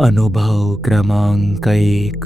अनुभव क्रमांक एक.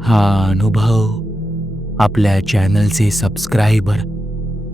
हा अनुभव आपल्या चॅनलचे सबस्क्रायबर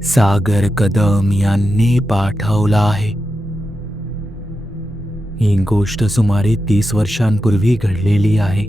सागर कदम यांनी पाठवला आहे. ही गोष्ट सुमारे तीस वर्षांपूर्वी घडलेली आहे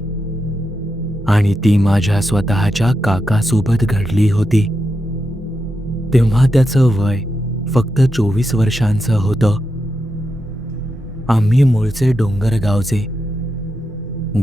आणि ती माझ्या स्वतःच्या काकासोबत घडली होती. तेव्हा त्याचं वय फक्त चोवीस वर्षांचं होतं. आम्ही मूळचे डोंगरगावचे.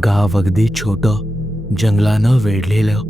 गाव अगदी छोटं जंगलानं वेढलेलं.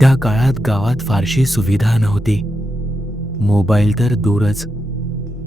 त्या काळात गावात फारशी सुविधा नव्हती. मोबाईल तर दूरच.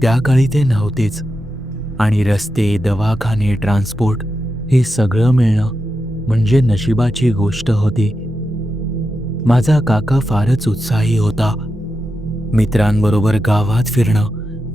त्या काळी ते नव्हतेच. आणि रस्ते दवाखाने ट्रान्सपोर्ट हे सगळं मिळणं म्हणजे नशिबाची गोष्ट होती. माझा काका फारच उत्साही होता. मित्रांबरोबर गावात फिरणं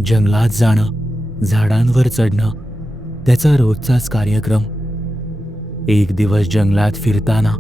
जंगलात जाणं झाडांवर चढणं त्याचा रोजचाच कार्यक्रम. एक दिवस जंगलात फिरताना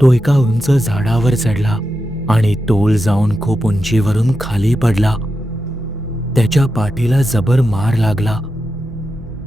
तो एका उंच झाडावर चढला आणि तोल जाऊन खूप उंचीवरून खाली पडला. त्याच्या पाठीला जबर मार लागला.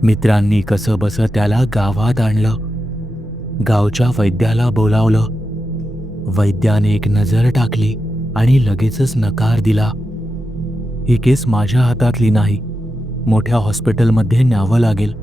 मित्रांनी कसं बसं त्याला गावात आणलं. गावच्या वैद्याला बोलावलं. वैद्याने एक नजर टाकली आणि लगेचच नकार दिला. ही केस माझ्या हातातली नाही. मोठ्या हॉस्पिटलमध्ये न्यावं लागेल.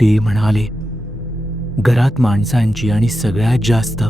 ते म्हणाले घरात माणसांची आणि सगळ्यात जास्त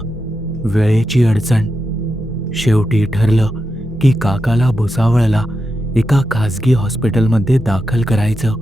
वेळेची अडचण. शेवटी ठरलं की काकाला भुसावळला एका खासगी हॉस्पिटलमध्ये दाखल करायचं.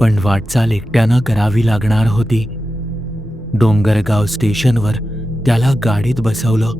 पण वाटचाल एकट्यानं करावी लागणार होती. डोंगरगाव स्टेशनवर त्याला गाडीत बसवलं.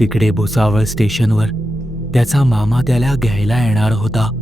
तिकडे भुसावळ स्टेशनवर त्याचा मामा त्याला घ्यायला येणार होता.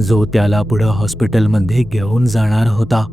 जो त्याला पुढं हॉस्पिटलमध्ये घेऊन जाणार होता.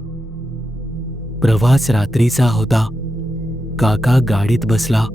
प्रवास रात्रीचा होता. काका गाडीत बसला.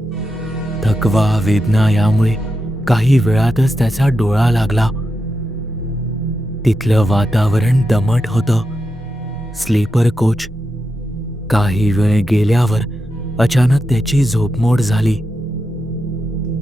थकवा वेदना यामुळे काही वेळातच त्याचा डोळा लागला. तिथलं वातावरण दमट होतं. Sleeper coach. काही वेळ गेल्यावर अचानक त्याची झोपमोड झाली.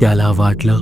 त्याला वाटलं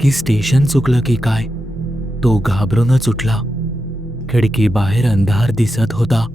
की स्टेशन चुकलं की काय. तो घाबरूनच उठला. खिडकी बाहेर अंधार दिसत होता.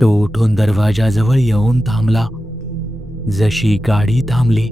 तो उठून दरवाजाजवळ येऊन थांबला. जशी गाडी थांबली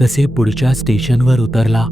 तसे पुढच्या स्टेशनवर उतरला.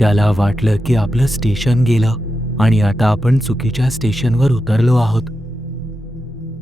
त्याला वाटलं की आपलं स्टेशन गेलं आणि आता आपण चुकीच्या स्टेशनवर उतरलो आहोत.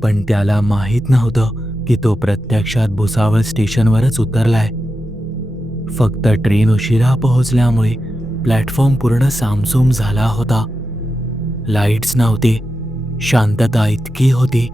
पण त्याला माहीत नव्हतं की तो प्रत्यक्षात भुसावळ स्टेशनवरच उतरलाय. फक्त ट्रेन उशिरा पोहोचल्यामुळे प्लॅटफॉर्म पूर्ण सामसूम झाला होता. लाईट्स नव्हते. शांतता इतकी होती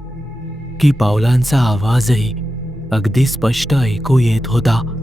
की पावलांचा आवाजही अगदी स्पष्ट ऐकू येत होता.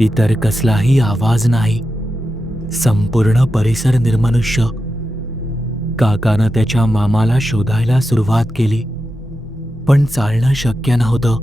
इतर कसलाही आवाज नाही. संपूर्ण परिसर निर्मनुष्य. काकानं त्याच्या मामाला शोधायला सुरुवात केली. पण चालणं शक्य नव्हतं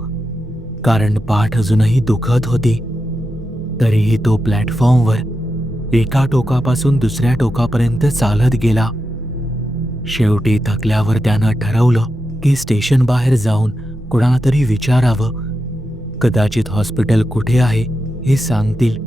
कारण पाठ अजूनही दुखत होती. तरीही तो प्लॅटफॉर्मवर एका टोकापासून दुसऱ्या टोकापर्यंत चालत गेला. शेवटी थकल्यावर त्यानं ठरवलं की स्टेशन बाहेर जाऊन कुणाला तरी विचारावं. कदाचित हॉस्पिटल कुठे आहे हे सांगतील.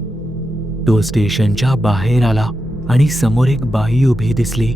तो स्टेशनच्या बाहेर आला आणि समोर एक बाई उभी दिसली.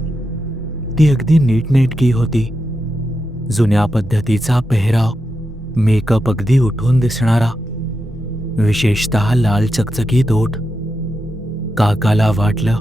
ती अगदी नीटनेटकी होती. जुन्या पद्धतीचा पेहराव मेकअप अगदी उठून दिसणारा विशेषतः लाल चकचकीत ओठ. काकाला वाटलं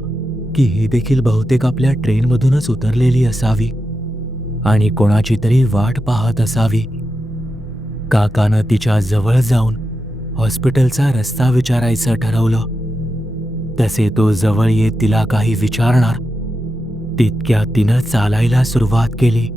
की ही देखील बहुतेक आपल्या ट्रेनमधूनच उतरलेली असावी आणि कोणाची तरी वाट पाहत असावी. काकानं तिच्या जवळ जाऊन हॉस्पिटलचा रस्ता विचारायचं ठरवलं. तसे तो जवळ येत तिला काही विचारणार. तितक्या तिनं चालायला सुरुवात केली.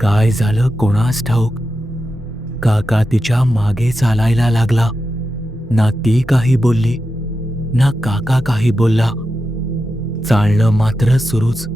काय झालं कोणास ठाऊक? काका तिच्यामागे चालायला लागला. ना ती काही बोलली ना काका काही बोलला. चालणं मात्र सुरूच.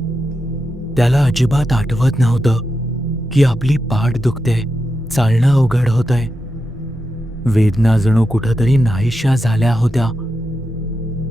त्याला अजिबात आठवत नव्हतं की आपली पाठ दुखते चालणं अवघड होतंय. वेदना जणू कुठंतरी नाहीशा झाल्या होत्या.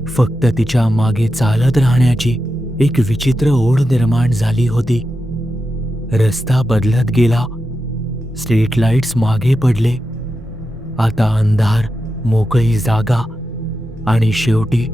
फक्त तिच्यामागे चालत राहण्याची एक विचित्र ओढ निर्माण झाली होती. रस्ता बदलत गेला. स्ट्रीट लाईट्स मागे पडले. आता अंधार मोकळी जागा आणि शेवटी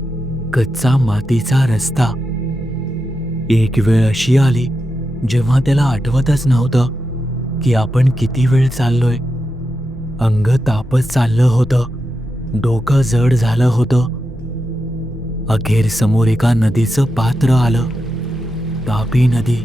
कच्चा मातीचा रस्ता. एक वेळ अशी आली जेव्हा त्याला आठवतच नव्हतं की आपण किती वेळ चाललोय. अंग तापत चाललं होतं डोकं जड झालं होतं. अखेर समोर एका नदीचं पात्र आलं तापी नदी.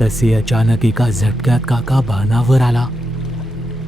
तसे अचानक एका झटक्यात काका भानावर आला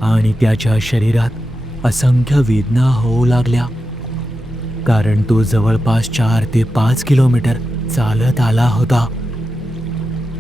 आणि त्याच्या शरीरात असंख्य वेदना होऊ लागल्या. कारण तो जवळपास चार ते पाच किलोमीटर चालत आला होता.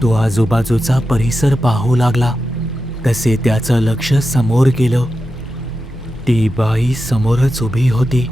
तो आजूबाजूचा परिसर पाहू लागला. तसे त्याचं लक्ष समोर गेलं. ती बाई समोरच उभी होती.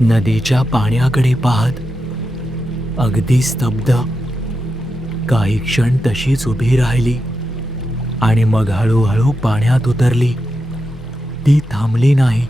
नदीच्या पाण्याकडे पाहत. अगदी स्तब्ध. काही क्षण तशीच उभी राहिली आणि मग हळूहळू पाण्यात उतरली. ती थांबली नाही.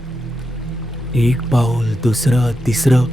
एक पाऊल दुसरं तिसरं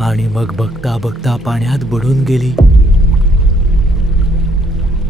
आणि मग बघता बघता पाण्यात बुडून गेली.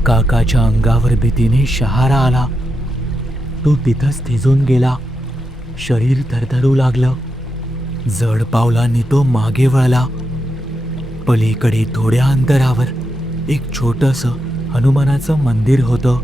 काकाच्या अंगावर भीतीने शहारा आला. तो तिथंच थिजून गेला. शरीर थरथरू लागलं. जड पावलांनी तो मागे वळला. पलीकडे थोड्या अंतरावर एक छोटस हनुमानाचं मंदिर होतं.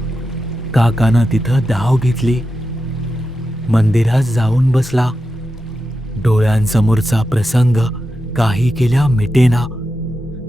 काकानं तिथं धाव घेतली. मंदिरात जाऊन बसला. डोळ्यांसमोरचा प्रसंग काही केल्या मिटेना.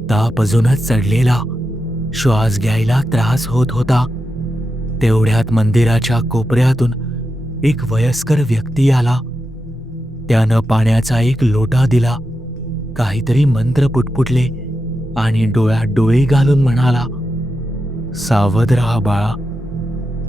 ताप अजूनच चढलेला. श्वास घ्यायला त्रास होत होता. तेवढ्यात मंदिराच्या कोपऱ्यातून एक वयस्कर व्यक्ती आला. त्यानं पाण्याचा एक लोटा दिला. काहीतरी मंत्र पुटपुटले आणि डोळ्यात डोळे घालून म्हणाला सावध राहा बाळा.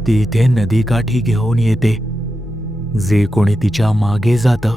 ती इथे नदीकाठी घेऊन येते. जे कोणी तिच्यामागे जातं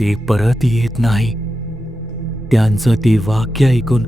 ते परत येत नाही. त्यांचं ते वाक्य ऐकून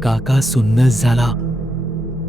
काका सुन्नस झाला.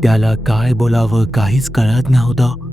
त्याला काय बोलावं काहीच कळत नव्हतं.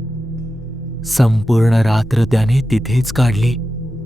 संपूर्ण रात्र त्याने तिथेच काढली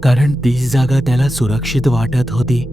कारण तीच जागा त्याला सुरक्षित वाटत होती.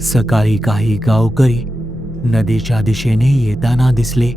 सकाळी काही गावकरी नदीच्या दिशेने येताना दिसले.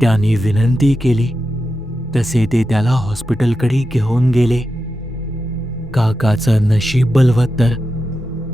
त्यांनी विनंती केली. तसे ते त्याला हॉस्पिटलकडे घेऊन गेले. काकाचं नशीब बलवत्तर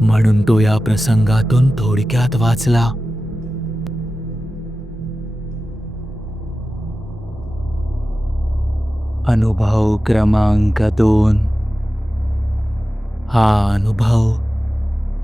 म्हणून तो या प्रसंगातून थोडक्यात वाचला. अनुभव क्रमांक दोन. हा अनुभव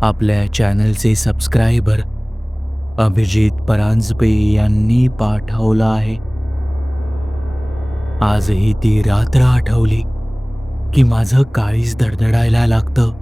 आपल्या चॅनलचे सबस्क्रायबर अभिजित परांजपे यांनी पाठवला आहे. आजही ती रात्र आठवली. की माझं काळीच धडधडायला लागतं.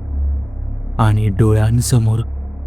आणि डोळ्यांसमोर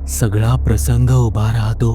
सगळा प्रसंग उभा राहतो.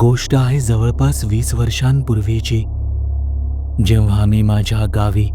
गोष्ट आहे जवळपास वीस वर्षांपूर्वीची. जेव्हा मी माझ्या गावी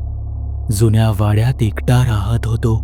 जुन्या वाड्यात एकटा राहत होतो.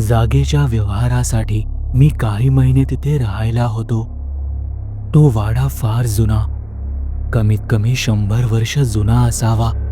जागेच्या व्यवहारासाठी मी काही महिने तिथे राहायला होतो. तो वाडा फार जुना कमीत कमी शंभर वर्ष जुना असावा.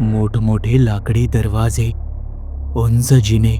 मोठमोठे लाकडी दरवाजे उंच जिने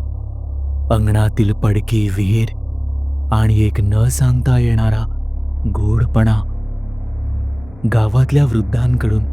अंगणातील पडकी विहीर आणि एक न सांगता येणारा गोडपणा गावातल्या वृद्धांकडून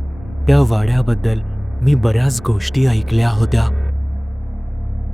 त्या वाड्याबद्दल मी बऱ्याच गोष्टी ऐकल्या होत्या.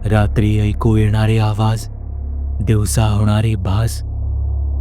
रात्री ऐकू येणारे आवाज दिवसा होणारे भास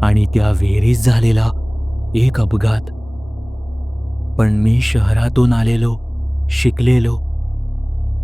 आणि त्या विहिरीत झालेला एक अपघात. पण मी शहरातून आलेलो शिकलेलो.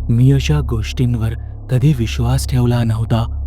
मी अशा गोष्टींवर कधी विश्वास ठेवला नव्हता.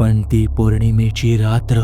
पण ती पौर्णिमेची रात्र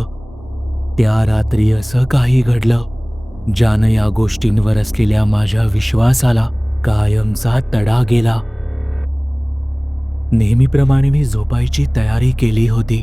त्या रात्री असं काही घडलं ज्यानं या गोष्टींवर असलेल्या माझ्या विश्वासाला कायमचा तडा गेला. नेहमीप्रमाणे मी झोपायची तयारी केली होती.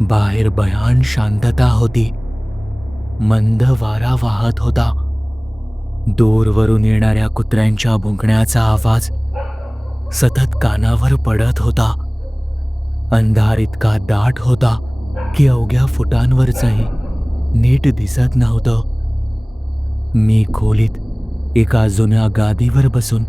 बाहेर भयान शांतता होती. मंद वारा वाहत होता. दूरवरून येणाऱ्या कुत्र्यांच्या भुंकण्याचा आवाज सतत कानावर पडत होता. अंधार इतका दाट होता की अवघ्या फुटांवरचंही नीट दिसत नव्हतं. मी खोलीत एका जुन्या गादीवर बसून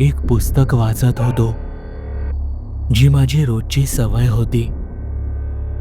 एक पुस्तक वाचत होतो जी माझी रोजची सवय होती.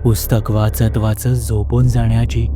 पुस्तक वाचत वाचत झोपून जाण्याची.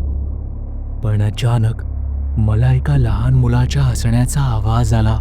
पण अचानक मला एका लहान मुलाच्या हसण्याचा आवाज आला.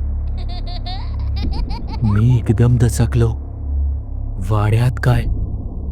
मी एकदम दचकलो. वाड्यात काय?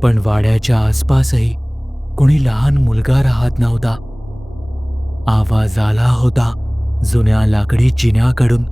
पण वाड्याच्या आसपासही कोणी लहान मुलगा राहत नव्हता. आवाज आला होता जुन्या लाकडी चिन्याकडून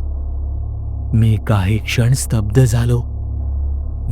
मी काही क्षण स्तब्ध झालो.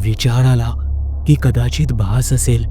विचार आला की कदाचित भास असेल.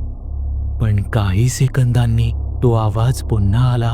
पण काही सेकंदांनी तो आवाज पुन्हा आला.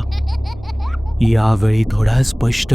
यावेळी थोडा स्पष्ट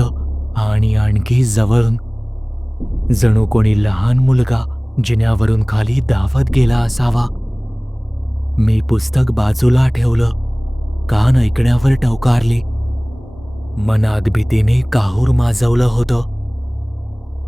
आणि आणखी जवळून जणू कोणी लहान मुलगा जिन्यावरून खाली धावत गेला असावा. मी पुस्तक बाजूला ठेवलं कान ऐकण्यावर टवकारले. मनात भीतीने काहूर माजवलं होतं.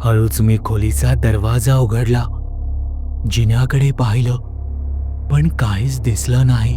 हळूच मी खोलीचा दरवाजा उघडला. जिन्याकडे पाहिलं पण काहीच दिसलं नाही.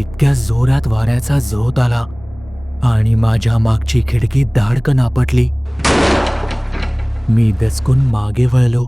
इतक्या जोरात वाऱ्याचा झोत आला. आणि माझ्या मागची खिडकी धाडकन आपटली मी दचकून मागे वळलो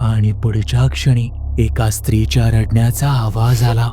आणि पुढच्या क्षणी एका स्त्रीच्या रडण्याचा आवाज आला.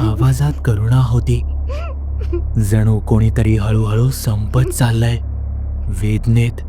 आवाजात करुणा होती. जणू कोणीतरी हळूहळू संपत चाललंय. वेदनेत.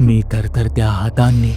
मी तर त्या हातांनी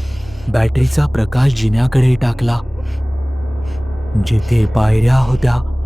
बॅटरीचा प्रकाश जिन्याकडे टाकला. जिथे पायऱ्या होत्या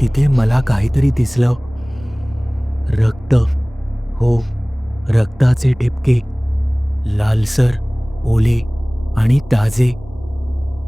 तिथे मला काहीतरी दिसलं. रक्त हो रक्ताचे ठिपके लालसर ओले आणि ताजे.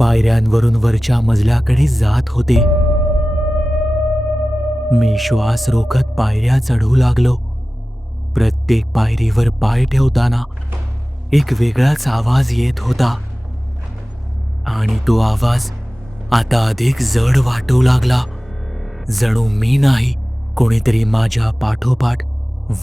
पायऱ्यांवरून वरच्या मजल्याकडे जात होते. मी श्वास रोखत पायऱ्या चढू लागलो. प्रत्येक पायरीवर पाय ठेवताना एक वेगळाच आवाज येत होता. आणि तो आवाज आता अधिक जड वाटू लागला. जणू मी नाही कोणीतरी माझ्या पाठोपाठ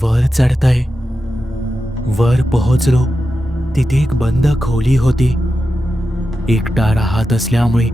वर चढतय. वर पोहोचलो तिथे एक बंद खोली होती. एकटा राहत असल्यामुळे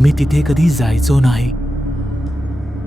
मी तिथे कधी जायचो नाही.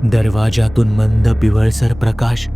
दरवाजातून मंद पिवळसर प्रकाश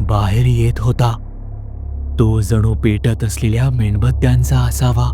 बाहेर येत होता. तो जणू पेटत असलेल्या मेणबत्त्यांचा असावा.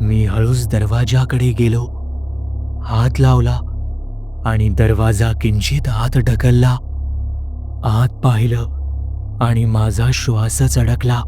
मी हळूच दरवाजाकडे गेलो. हात लावला. आणि दरवाजा किंचित आत ढकलला. आत पाहिलं आणि माझा श्वासच अडकला.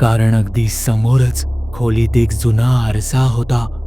कारण अगदी समोरच खोलीत एक जुना आरसा होता.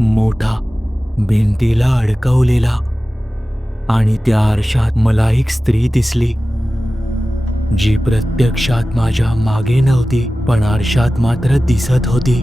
मोठा भिंतीला अडकवलेला. आणि त्या आरशात मला एक स्त्री दिसली. जी प्रत्यक्षात माझ्या मागे नव्हती पण आरशात मात्र दिसत होती.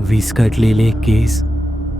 विस्कटलेले केस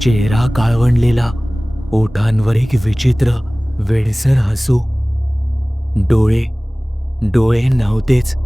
चेहरा काळवंडलेला. ओठांवर एक विचित्र वेडसर हसू. डोळे डोळे नव्हतेच.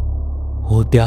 होत्या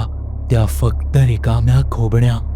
त्या फक्त रिकाम्या खोबण्या.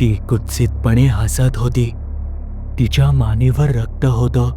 ती कुत्सितपणे हसत होती. तिच्या मानेवर रक्त होतं.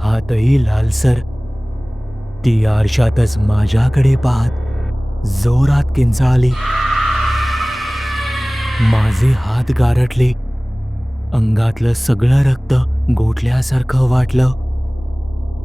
हातही लालसर. ती आरशातच माझ्याकडे पाहत जोरात किंचाळली. माझे हात गारटले अंगातलं सगळं रक्त गोठल्यासारखं वाटलं.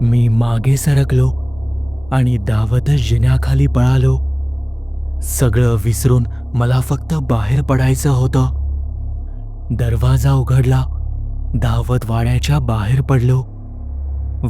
मी मागे सरकलो आणि दावतच जिन्याखाली पळालो. सगळं विसरून मला फक्त बाहेर पडायचं होतं. दरवाजा उघडला धावत वाड्याच्या बाहेर पडलो.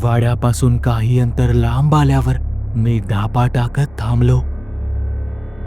वाड्यापासून काही अंतर लांब आल्यावर मी धापा टाकत थांबलो.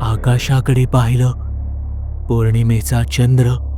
आकाशाकडे पाहिलं पौर्णिमेचा चंद्र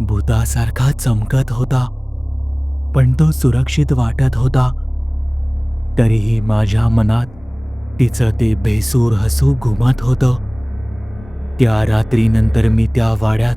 भूतासारखा चमकत होता पण तो सुरक्षित वाटत होता. तरीही माझ्या मनात तिचं ते बेसूर हसू घुमत होतं. त्या रात्रीनंतर मी त्या वाड्यात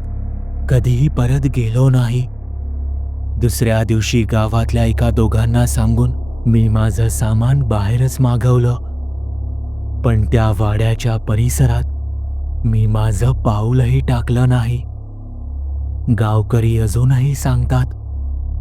कधीही परत गेलो नाही. दुसऱ्या दिवशी गावातल्या एका दोघांना सांगून मी माझं सामान बाहेरच मागवलं. पण त्या वाड्याच्या परिसरात मी माझं पाऊलही टाकलं नाही. गावकरी अजूनही सांगतात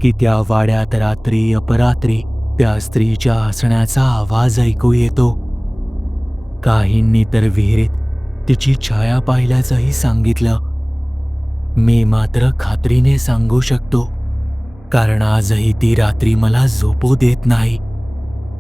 की त्या वाड्यात रात्री अपरात्री त्या स्त्रीच्या हसण्याचा आवाज ऐकू येतो. काहींनी तर विहिरीत तिची छाया पाहिल्याचंही सांगितलं. मी मात्र खात्रीने सांगू शकतो कारण आजही ती रात्री मला झोपू देत नाही.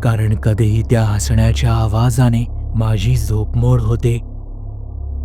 कारण कधीही त्या हसण्याच्या आवाजाने माझी झोपमोड होते.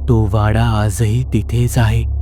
तो वाडा आजही तिथेच आहे.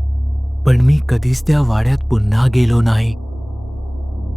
पण मी कधीच त्या वाड्यात पुन्हा गेलो नाही.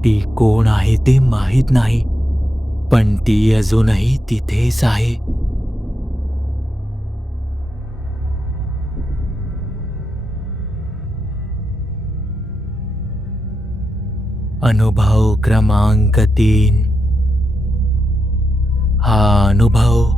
ती कोण आहे ते माहीत नाही पण ती अजूनही तिथेच आहे. अनुभव क्रमांक तीन. हा अनुभव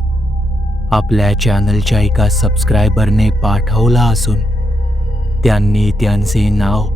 आपल्या चॅनलच्या एका सबस्क्रायबरने पाठवला असून त्यांनी त्यांचे नाव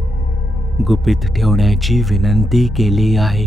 गुपित ठेवण्याची विनंती केली आहे.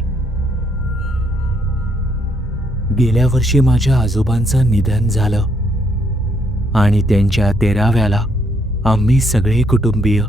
गेल्या वर्षी माझ्या आजोबांचं निधन झालं आणि त्यांच्या तेराव्याला आम्ही सगळे कुटुंबीय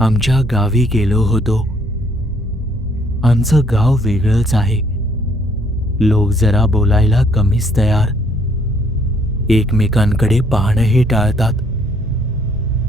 आमच्या गावी गेलो होतो. आमचं गाव वेगळंच आहे. लोक जरा बोलायला कमीच तयार. एकमेकांकडे पाहणंही टाळतात.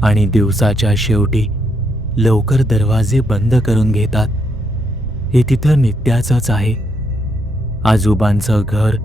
आणि दिवसाच्या शेवटी लवकर दरवाजे बंद करून घेतात. हे तिथं नित्याचंच आहे. आजोबांचं घर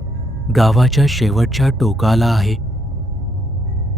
गावाच्या शेवटच्या टोकाला आहे.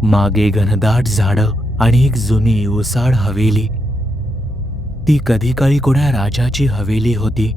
मागे घनदाट झाडं आणि एक जुनी ओसाड हवेली. ती कधी काळी कोण्या राजाची हवेली होती.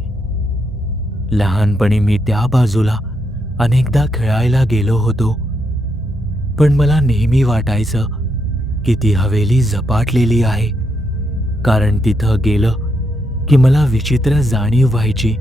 लहानपणी मी त्या बाजूला अनेकदा खेळायला गेलो होतो. पण मला नेहमी वाटायचं की ती हवेली झपाटलेली आहे. कारण तिथं गेलं की मला विचित्र जाणीव व्हायची.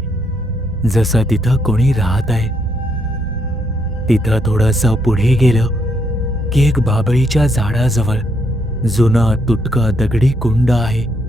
जसं तिथं कोणी राहत आहे. तिथं थोडंसं पुढे गेलं की एक बाबळीच्या झाडाजवळ जुनं तुटकं दगडी कुंड आहे.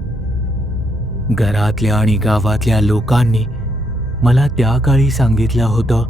घरातल्या आणि गावातल्या लोकांनी मला त्या काळी सांगितलं होतं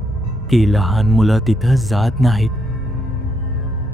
की लहान मुलं तिथं जात नाहीत.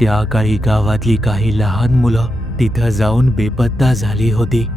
त्या काळी गावातली काही लहान मुलं तिथं जाऊन बेपत्ता झाली होती.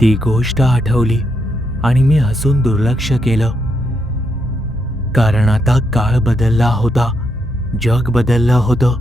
ती गोष्ट आठवली आणि मी हसून दुर्लक्ष केलं. कारण आता काळ बदलला होता जग बदललं होतं.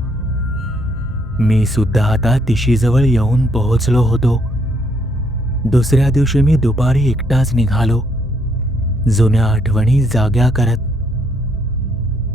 मी सुद्धा आता तिशीजवळ येऊन पोहोचलो होतो. दुसऱ्या दिवशी मी दुपारी एकटाच निघालो जुन्या आठवणी जाग्या करत.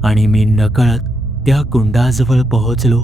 आणि मी नकळत त्या कुंडाजवळ पोहोचलो.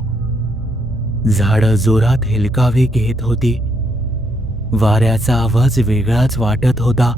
झाडं जोरात हेलकावे घेत होती. वाऱ्याचा आवाज वेगळाच वाटत होता.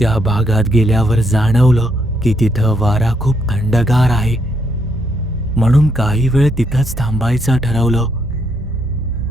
त्या भागात गेल्यावर जाणवलं की तिथं वारा खूप थंडगार आहे. म्हणून काही वेळ तिथंच थांबायचं ठरवलं.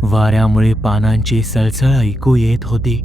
वाऱ्यामुळे पानांची सळसळ ऐकू येत होती.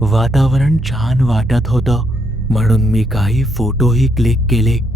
वातावरण छान वाटत होतं म्हणून मी काही फोटोही क्लिक केले.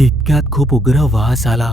तितक्यात खूप उग्र वास आला.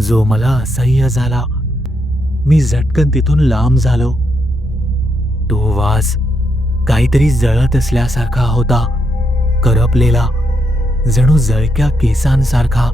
जो मला असह्य झाला. मी झटकन तिथून लांब झालो. तो वास काहीतरी जळत असल्यासारखा होता. करपलेला. जणू जळक्या केसांसारखा.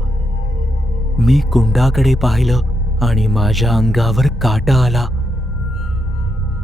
मी कुंडाकडे पाहिलं आणि माझ्या अंगावर काटा आला.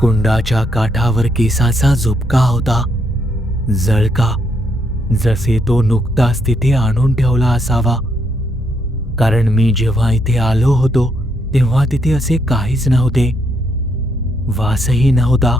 कुंडाच्या काठावर केसाचा झुपका होता. जळका. जसे तो नुकताच तिथे आणून ठेवला असावा. कारण मी जेव्हा इथे आलो होतो तेव्हा तिथे असे काहीच नव्हते. वासही नव्हता.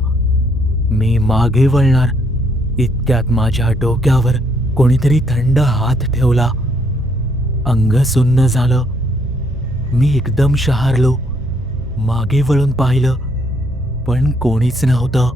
मी मागे वळणार. इतक्यात माझ्या डोक्यावर कोणीतरी थंड हात ठेवला. अंग सुन्न झालं. मी एकदम शहारलो. मागे वळून पाहिलं पण कोणीच नव्हतं.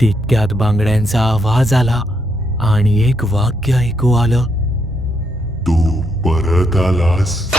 तितक्यात बांगड्यांचा आवाज आला. आणि एक वाक्य ऐकू आलं. तू परत आलास?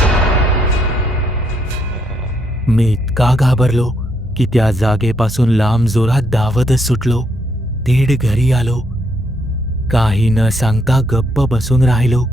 मी इतका घाबरलो की त्या जागेपासून लांब जोरात धावतच सुटलो. थेट घरी आलो. काही न सांगता गप्प बसून राहिलो.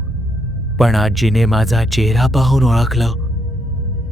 पण आजीने माझा चेहरा पाहून ओळखलं.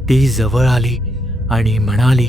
ती जवळ आली आणि म्हणाली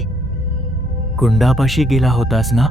कुंडापाशी गेला होतास ना?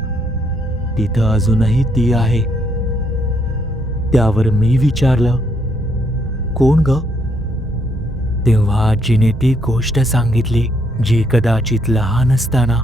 तिथं अजूनही ती आहे. त्यावर मी विचारलं कोण ग? तेव्हा आजीने ती गोष्ट सांगितली जी कदाचित लहान असताना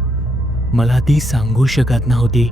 मला ती सांगू शकत नव्हती.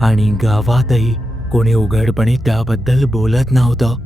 आणि गावातही कोणी उघडपणे त्याबद्दल बोलत नव्हतं.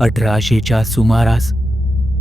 अठराशेच्या सुमारास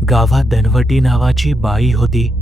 गावात धनवटी नावाची बाई होती.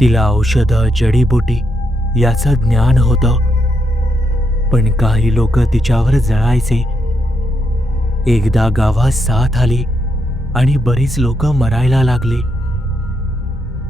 तिला औषधं जडीबुटी याचं ज्ञान होतं. पण काही लोक तिच्यावर जळायचे. एकदा गावात साथ आली आणि बरीच लोक मरायला लागली.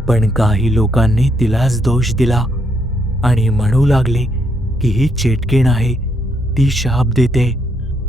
पण काही लोकांनी तिलाच दोष दिला आणि म्हणू लागले की ही चेटकेण आहे ती शाप देते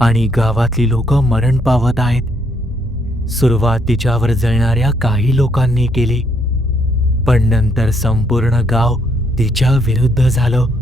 आणि गावातली लोक मरण पावत आहेत. सुरुवात तिच्यावर जळणाऱ्या काही लोकांनी केली. पण नंतर संपूर्ण गाव तिच्या विरुद्ध झालं.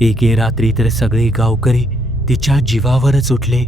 एके रात्री तर सगळे गावकरी तिच्या जीवावरच उठले.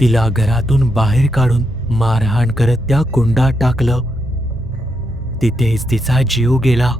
तिला घरातून बाहेर काढून मारहाण करत त्या कुंडात टाकलं. तिथेच तिचा जीव गेला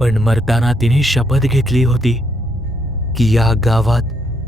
पण मरताना तिने शपथ घेतली होती की या गावात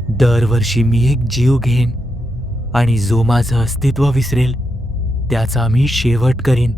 दरवर्षी मी एक जीव घेईन आणि जो माझं अस्तित्व विसरेल त्याचा मी शेवट करीन.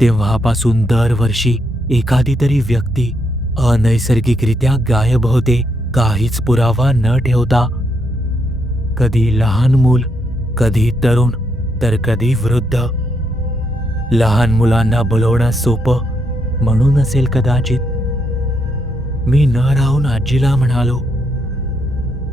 तेव्हापासून दरवर्षी एखादी तरी व्यक्ती अनैसर्गिकरित्या गायब होते काहीच पुरावा न ठेवता. कधी लहान मूल कधी तरुण तर कधी वृद्ध. लहान मुलांना बोलवणं सोपं म्हणून असेल कदाचित. मी न राहून आजीला म्हणालो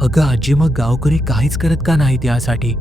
अगं आजी मग गावकरी काहीच करत का नाही त्यासाठी?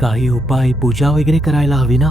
काही उपाय पूजा वगैरे करायला हवी ना?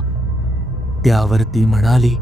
त्यावर ती म्हणाली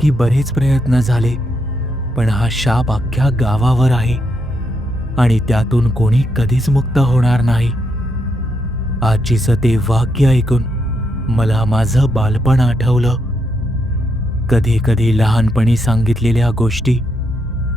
की बरेच प्रयत्न झाले. पण हा शाप अख्ख्या गावावर आहे आणि त्यातून कोणी कधीच मुक्त होणार नाही. आजीचं ते वाक्य ऐकून मला माझं बालपण आठवलं. कधी कधी लहानपणी सांगितलेल्या गोष्टी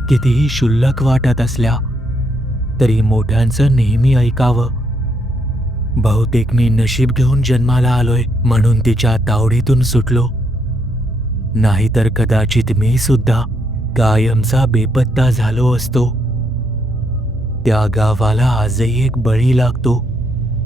कितीही शुल्लक वाटत असल्या तरी मोठ्यांचं नेहमी ऐकावं. बहुतेक मी नशीब घेऊन जन्माला आलोय म्हणून तिच्या तावडीतून सुटलो. नाहीतर कदाचित मी सुद्धा कायमचा बेपत्ता झालो असतो. त्या गावाला आजही एक बळी लागतो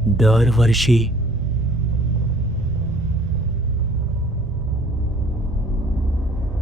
दरवर्षी.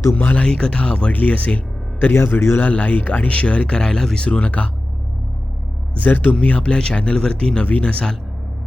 तुम्हाला ही कथा आवडली असेल तर या व्हिडिओला लाईक आणि शेअर करायला विसरू नका. जर तुम्ही आपल्या चॅनलवरती नवीन असाल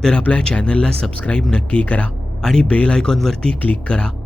तर आपल्या चॅनलला सबस्क्राईब नक्की करा आणि बेल आयकॉनवरती क्लिक करा.